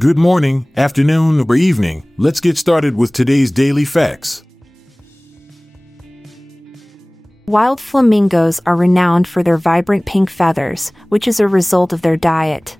Good morning, afternoon, or evening. Let's get started with today's daily facts. Wild flamingos are renowned for their vibrant pink feathers, which is a result of their diet.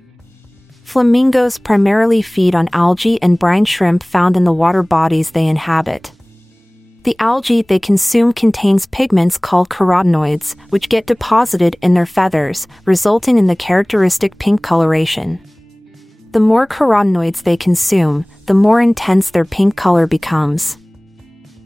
Flamingos primarily feed on algae and brine shrimp found in the water bodies they inhabit. The algae they consume contains pigments called carotenoids, which get deposited in their feathers, resulting in the characteristic pink coloration. The more carotenoids they consume, the more intense their pink color becomes.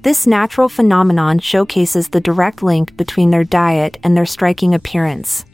This natural phenomenon showcases the direct link between their diet and their striking appearance.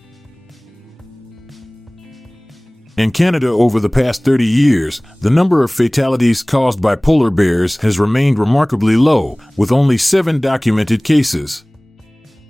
In Canada, over the past 30 years, the number of fatalities caused by polar bears has remained remarkably low, with only seven documented cases.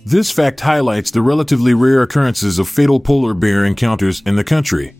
This fact highlights the relatively rare occurrences of fatal polar bear encounters in the country.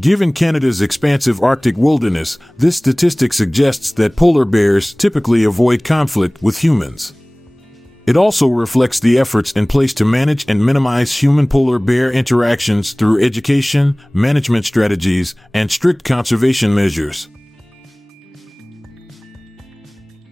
Given Canada's expansive Arctic wilderness, this statistic suggests that polar bears typically avoid conflict with humans. It also reflects the efforts in place to manage and minimize human polar bear interactions through education, management strategies, and strict conservation measures.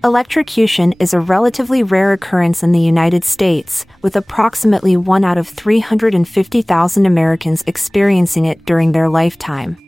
Electrocution is a relatively rare occurrence in the United States, with approximately 1 out of 350,000 Americans experiencing it during their lifetime.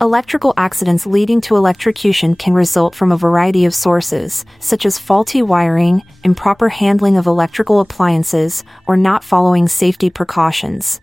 Electrical accidents leading to electrocution can result from a variety of sources, such as faulty wiring, improper handling of electrical appliances, or not following safety precautions.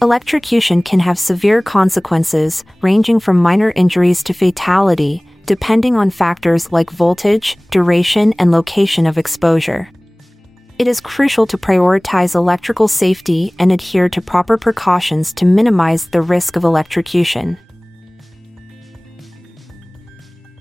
Electrocution can have severe consequences, ranging from minor injuries to fatality, depending on factors like voltage, duration, and location of exposure. It is crucial to prioritize electrical safety and adhere to proper precautions to minimize the risk of electrocution.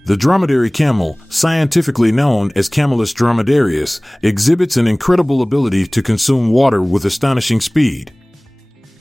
The dromedary camel, scientifically known as Camelus dromedarius, exhibits an incredible ability to consume water with astonishing speed.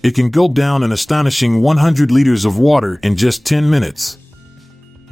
It can gulp down an astonishing 100 liters of water in just 10 minutes.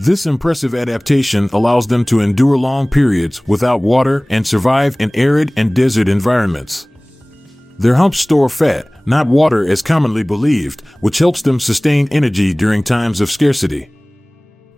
This impressive adaptation allows them to endure long periods without water and survive in arid and desert environments. Their humps store fat, not water as commonly believed, which helps them sustain energy during times of scarcity.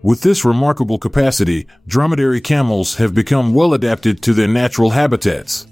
With this remarkable capacity, dromedary camels have become well adapted to their natural habitats.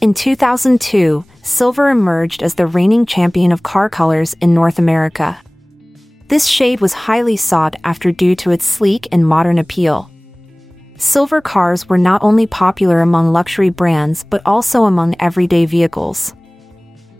In 2002, silver emerged as the reigning champion of car colors in North America. This shade was highly sought after due to its sleek and modern appeal. Silver cars were not only popular among luxury brands but also among everyday vehicles.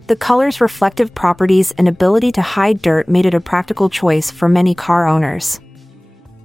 The color's reflective properties and ability to hide dirt made it a practical choice for many car owners.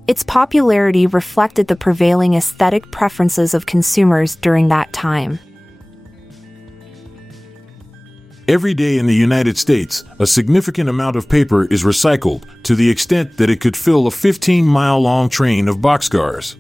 Its popularity reflected the prevailing aesthetic preferences of consumers during that time. Every day in the United States, a significant amount of paper is recycled to the extent that it could fill a 15 mile long train of boxcars.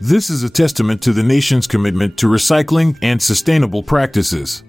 This is a testament to the nation's commitment to recycling and sustainable practices.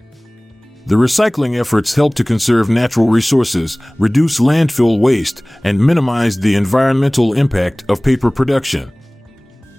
The recycling efforts help to conserve natural resources, reduce landfill waste, and minimize the environmental impact of paper production.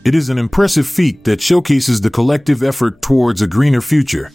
It is an impressive feat that showcases the collective effort towards a greener future.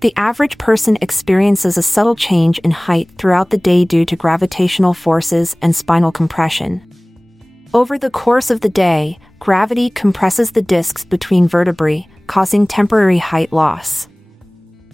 The average person experiences a subtle change in height throughout the day due to gravitational forces and spinal compression. Over the course of the day, gravity compresses the discs between vertebrae, causing temporary height loss.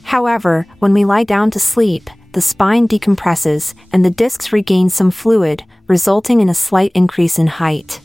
However, when we lie down to sleep, the spine decompresses and the discs regain some fluid, resulting in a slight increase in height.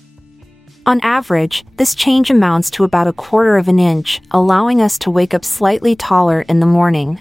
On average, this change amounts to about a quarter of an inch, allowing us to wake up slightly taller in the morning.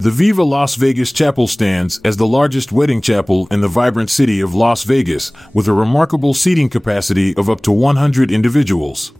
The Viva Las Vegas Chapel stands as the largest wedding chapel in the vibrant city of Las Vegas, with a remarkable seating capacity of up to 100 individuals.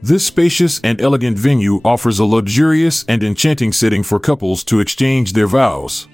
This spacious and elegant venue offers a luxurious and enchanting setting for couples to exchange their vows.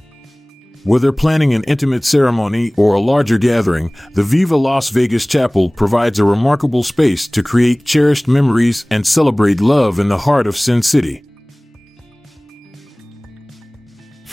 Whether planning an intimate ceremony or a larger gathering, the Viva Las Vegas Chapel provides a remarkable space to create cherished memories and celebrate love in the heart of Sin City.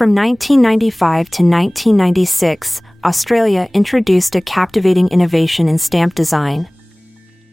From 1995 to 1996, Australia introduced a captivating innovation in stamp design.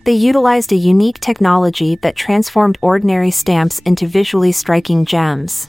They utilized a unique technology that transformed ordinary stamps into visually striking gems.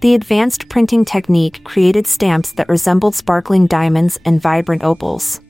The advanced printing technique created stamps that resembled sparkling diamonds and vibrant opals.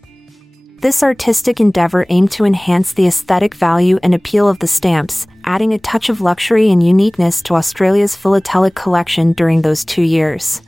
This artistic endeavor aimed to enhance the aesthetic value and appeal of the stamps, adding a touch of luxury and uniqueness to Australia's philatelic collection during those two years.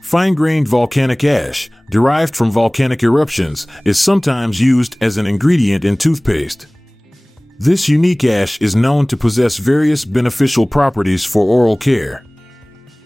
Fine grained volcanic ash, derived from volcanic eruptions, is sometimes used as an ingredient in toothpaste. This unique ash is known to possess various beneficial properties for oral care.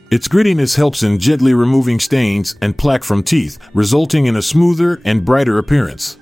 Its grittiness helps in gently removing stains and plaque from teeth, resulting in a smoother and brighter appearance.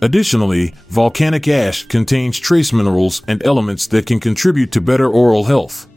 Additionally, volcanic ash contains trace minerals and elements that can contribute to better oral health.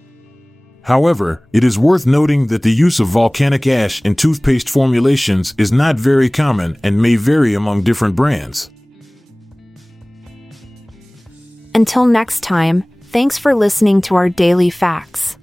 However, it is worth noting that the use of volcanic ash in toothpaste formulations is not very common and may vary among different brands. Until next time, thanks for listening to our daily facts.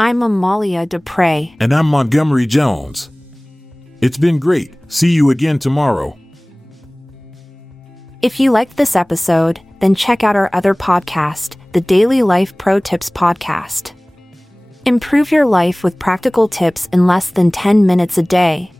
I'm Amalia Dupre. And I'm Montgomery Jones. It's been great. See you again tomorrow. If you liked this episode, then check out our other podcast, the Daily Life Pro Tips Podcast. Improve your life with practical tips in less than 10 minutes a day.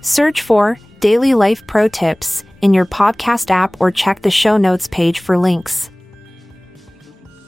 Search for Daily Life Pro Tips in your podcast app or check the show notes page for links.